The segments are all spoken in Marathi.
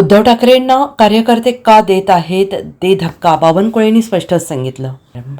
उद्धव ठाकरेंना कार्यकर्ते का देत आहेत ते धक्का. बावनकुळेंनी स्पष्टच सांगितलं.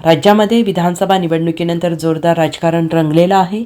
राज्यामध्ये विधानसभा निवडणुकीनंतर जोरदार राजकारण रंगलेलं आहे.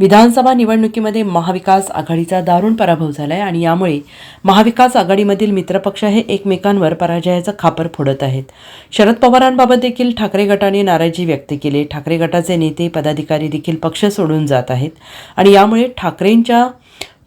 विधानसभा निवडणुकीमध्ये महाविकास आघाडीचा दारुण पराभव झाला आहे आणि यामुळे महाविकास आघाडीमधील मित्रपक्ष हे एकमेकांवर पराजयाचं खापर फोडत आहेत. शरद पवारांबाबत देखील ठाकरे गटाने नाराजी व्यक्त केली. ठाकरे गटाचे नेते पदाधिकारी देखील पक्ष सोडून जात आहेत. आणि यामुळे ठाकरेंच्या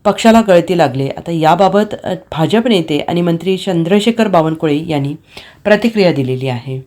पक्षाला गळती लागले. आता याबाबत भाजप नेते आणि मंत्री चंद्रशेखर बावनकुळे यांनी प्रतिक्रिया दिलेली आहे.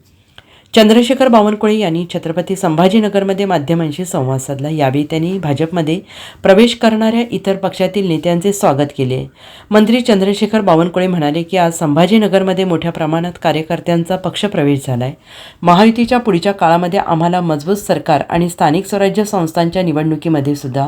चंद्रशेखर बावनकुळे यांनी छत्रपती संभाजीनगरमध्ये माध्यमांशी संवाद साधला. यावेळी त्यांनी भाजपमध्ये प्रवेश करणाऱ्या इतर पक्षातील नेत्यांचे स्वागत केले. मंत्री चंद्रशेखर बावनकुळे म्हणाले की आज संभाजीनगरमध्ये मोठ्या प्रमाणात कार्यकर्त्यांचा पक्षप्रवेश झाला आहे महायुतीच्या पुढच्या काळामध्ये आम्हाला मजबूत सरकार आणि स्थानिक स्वराज्य संस्थांच्या निवडणुकीमध्ये सुद्धा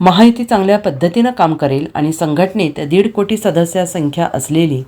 महायुती चांगल्या पद्धतीनं काम करेल आणि संघटनेत दीड कोटी सदस्यसंख्या असलेली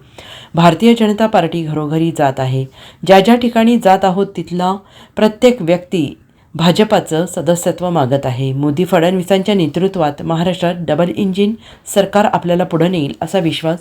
भारतीय जनता पार्टी घरोघरी जात आहे. ज्या ज्या ठिकाणी जात आहोत तिथला प्रत्येक व्यक्ती भाजपाचं सदस्यत्व मागत आहे. मोदी फडणवीसांच्या नेतृत्वात महाराष्ट्रात डबल इंजिन सरकार आपल्याला पुढे नेईल असा विश्वास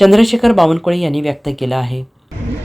चंद्रशेखर बावनकुळे यांनी व्यक्त केला आहे.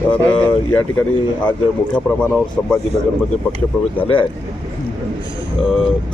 तर या ठिकाणी आज मोठ्या प्रमाणावर संभाजीनगरमध्ये पक्षप्रवेश झाले आहेत.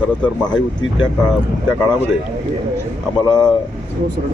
खरं तर महायुतीच्या का त्या काळामध्ये आम्हाला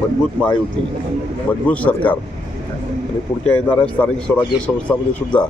मजबूत महायुती मजबूत सरकार आणि पुढच्या येणाऱ्या स्थानिक स्वराज्य संस्थामध्ये सुद्धा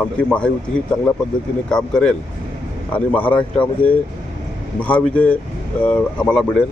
आमची महायुती ही चांगल्या पद्धतीने काम करेल आणि महाराष्ट्रामध्ये महाविजय आम्हाला मिळेल.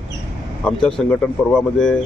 आमच्या संघटन पर्वामध्ये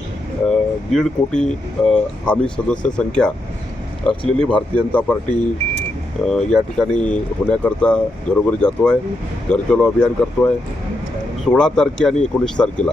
दीड कोटी आम्ही सदस्य संख्या असलेली भारतीय जनता पार्टी या ठिकाणी होण्याकरता घरोघरी जातो आहे घरचलो अभियान करतो आहे सोळा तारखे आणि एकोणीस तारखेला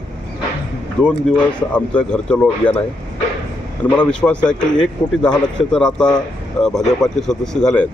दोन दिवस आमचं घरचलो अभियान आहे. आणि मला विश्वास आहे की एक कोटी दहा लक्ष तर आता भाजपाचे सदस्य झाले आहेत.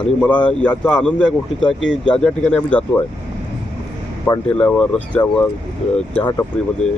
आणि मला याचा आनंद या गोष्टीचा आहे की ज्या ज्या ठिकाणी आम्ही जातो आहे पानठेल्यावर रस्त्यावर चहा टपरीमध्ये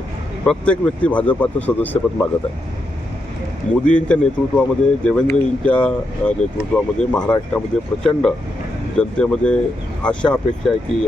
प्रत्येक व्यक्ती भाजपाचं सदस्यपद मागत आहे. मोदींच्या नेतृत्वामध्ये देवेंद्रजींच्या नेतृत्वामध्ये महाराष्ट्रामध्ये प्रचंड जनतेमध्ये आशा अपेक्षा आहे की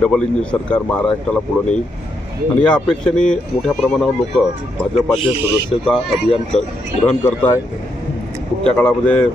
डबल इंजिन सरकार महाराष्ट्राला पुढे नेईल. आणि या अपेक्षेने मोठ्या प्रमाणावर लोक भाजपाचे सदस्यता अभियान ग्रहण करत आहे पुढच्या काळामध्ये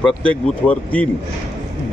प्रत्येक बूथवर तीन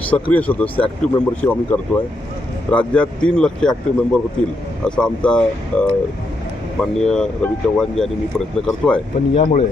सक्रिय सदस्य ॲक्टिव्ह मेंबरशिप आम्ही करतो आहे राज्यात तीन लक्ष ॲक्टिव्ह मेंबर होतील असा आमचा माननीय रवी चव्हाण यांनी मी प्रयत्न करतो आहे पण यामुळे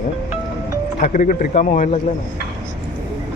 ठाकरे गट रिकामा व्हायला लागला ना?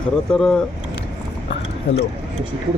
खरं तर हॅलो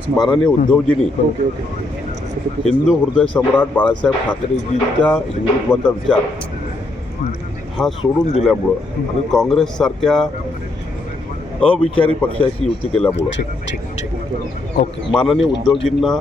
माननीय उद्धवजींनी ओके ओके हिंदू हृदय सम्राट बाळासाहेब ठाकरेजींच्या हिंदुत्वाचा विचार हा सोडून दिल्यामुळं आणि काँग्रेससारख्या अविचारी पक्षाशी युती केल्यामुळं ठीक ठीक ठीक. ओके. माननीय उद्धवजींना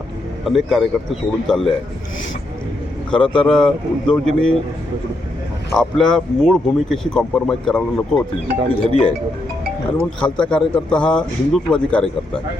अनेक कार्यकर्ते सोडून चालले आहे खरं तर उद्धवजींनी आपल्या मूळ भूमिकेशी कॉम्प्रोमाइज करायला नको होती. ती झाली आहे. आणि म्हणून खालचा कार्यकर्ता हा हिंदुत्वादी कार्यकर्ता आहे.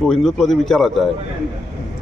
तो हिंदुत्वादी विचाराचा आहे.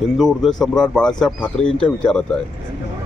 हिंदू हृदय सम्राट बाळासाहेब ठाकरे यांच्या विचाराचा आहे.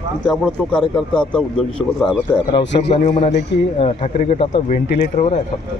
आणि त्यामुळे तो कार्यकर्ता आता उद्धवजीसोबत राहायला तयार आहे. रावसाहेब दानवे म्हणाले की ठाकरे गट आता व्हेंटिलेटरवर आहे फक्त.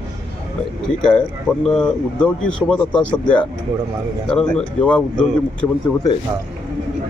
नाही ठीक आहे. पण उद्धवजी सोबत आता सध्या कारण जेव्हा उद्धवजी मुख्यमंत्री होते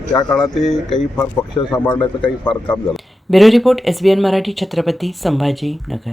त्या काळातही काही फार पक्ष सांभाळण्याचं काही फार काम झालं. Bureau report S B N Marathi Chhatrapati Sambhaji Nagar.